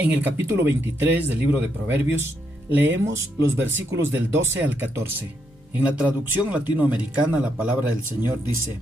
En el capítulo 23 del libro de Proverbios leemos los versículos del 12 al 14. En la traducción latinoamericana la palabra del Señor dice,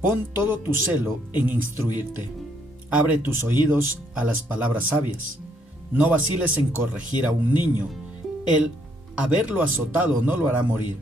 Pon todo tu celo en instruirte, abre tus oídos a las palabras sabias, no vaciles en corregir a un niño, el haberlo azotado no lo hará morir,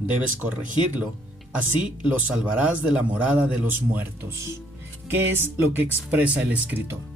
debes corregirlo, así lo salvarás de la morada de los muertos. ¿Qué es lo que expresa el escritor?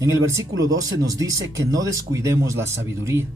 En el versículo 12 nos dice que no descuidemos la sabiduría,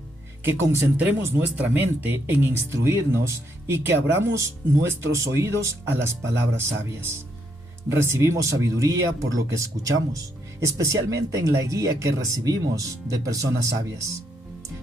que concentremos nuestra mente en instruirnos y que abramos nuestros oídos a las palabras sabias. Recibimos sabiduría por lo que escuchamos, especialmente en la guía que recibimos de personas sabias.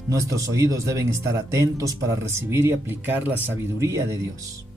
Nuestros oídos deben estar atentos para recibir y aplicar la sabiduría de Dios.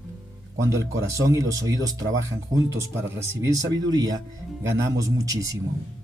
Cuando el corazón y los oídos trabajan juntos para recibir sabiduría, ganamos muchísimo.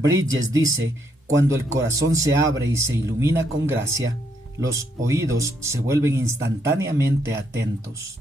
Bridges dice, cuando el corazón se abre y se ilumina con gracia, los oídos se vuelven instantáneamente atentos.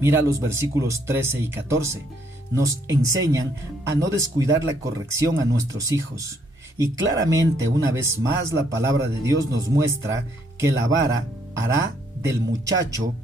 Mira los versículos 13 y 14. Nos enseñan a no descuidar la corrección a nuestros hijos. Y claramente una vez más la palabra de Dios nos muestra que la vara hará del muchacho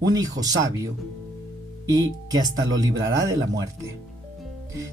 un hijo sabio y que hasta lo librará de la muerte.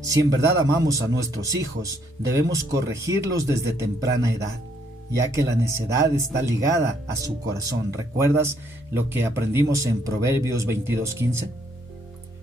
Si en verdad amamos a nuestros hijos, debemos corregirlos desde temprana edad, ya que la necedad está ligada a su corazón. ¿Recuerdas lo que aprendimos en Proverbios 22:15?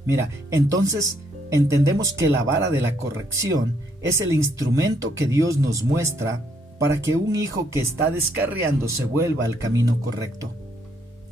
Mira, entonces entendemos que la vara de la corrección es el instrumento que Dios nos muestra para que un hijo que está descarriando se vuelva al camino correcto.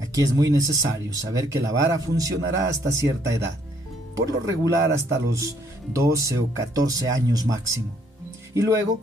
Aquí es muy necesario saber que la vara funcionará hasta cierta edad, por lo regular hasta los 12 o 14 años máximo. Y luego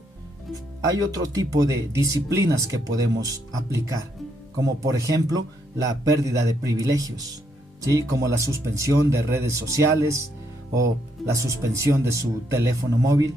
hay otro tipo de disciplinas que podemos aplicar, como por ejemplo la pérdida de privilegios, ¿sí? como la suspensión de redes sociales o la suspensión de su teléfono móvil.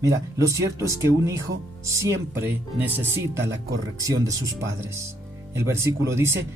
Mira, lo cierto es que un hijo siempre necesita la corrección de sus padres. El versículo dice,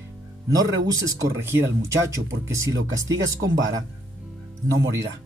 no rehuses corregir al muchacho, porque si lo castigas con vara, no morirá.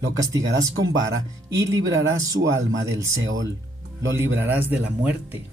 Lo castigarás con vara y librarás su alma del Seol. Lo librarás de la muerte.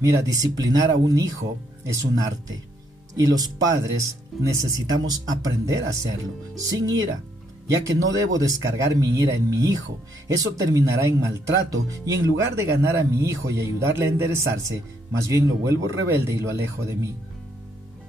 Mira, disciplinar a un hijo es un arte. Y los padres necesitamos aprender a hacerlo, sin ira, ya que no debo descargar mi ira en mi hijo. Eso terminará en maltrato y en lugar de ganar a mi hijo y ayudarle a enderezarse, más bien lo vuelvo rebelde y lo alejo de mí.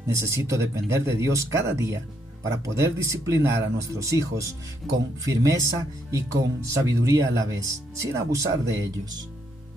Necesito depender de Dios cada día para poder disciplinar a nuestros hijos con firmeza y con sabiduría a la vez, sin abusar de ellos,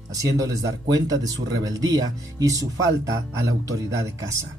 haciéndoles dar cuenta de su rebeldía y su falta a la autoridad de casa.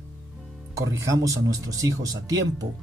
Corrijamos a nuestros hijos a tiempo,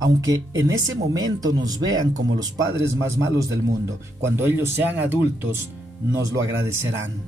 aunque en ese momento nos vean como los padres más malos del mundo, cuando ellos sean adultos, nos lo agradecerán.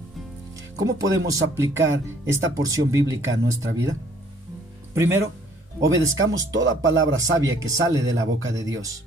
¿Cómo podemos aplicar esta porción bíblica a nuestra vida? Primero, obedezcamos toda palabra sabia que sale de la boca de Dios.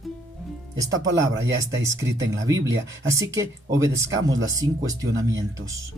Esta palabra ya está escrita en la Biblia, así que obedezcámosla sin cuestionamientos.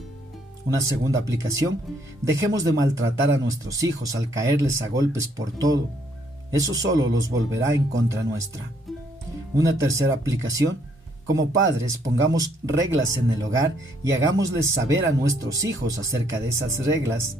Una segunda aplicación, dejemos de maltratar a nuestros hijos al caerles a golpes por todo. Eso solo los volverá en contra nuestra. Una tercera aplicación, como padres pongamos reglas en el hogar y hagámosles saber a nuestros hijos acerca de esas reglas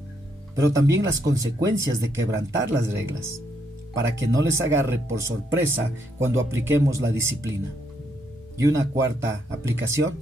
pero también las consecuencias de quebrantar las reglas, para que no les agarre por sorpresa cuando apliquemos la disciplina. Y una cuarta aplicación,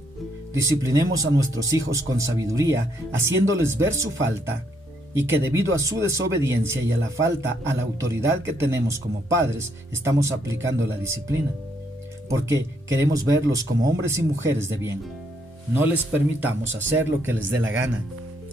disciplinemos a nuestros hijos con sabiduría, haciéndoles ver su falta, y que debido a su desobediencia y a la falta a la autoridad que tenemos como padres, estamos aplicando la disciplina, porque queremos verlos como hombres y mujeres de bien. No les permitamos hacer lo que les dé la gana.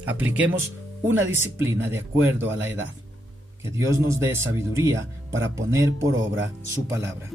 Apliquemos una disciplina de acuerdo a la edad. Que Dios nos dé sabiduría para poner por obra su palabra.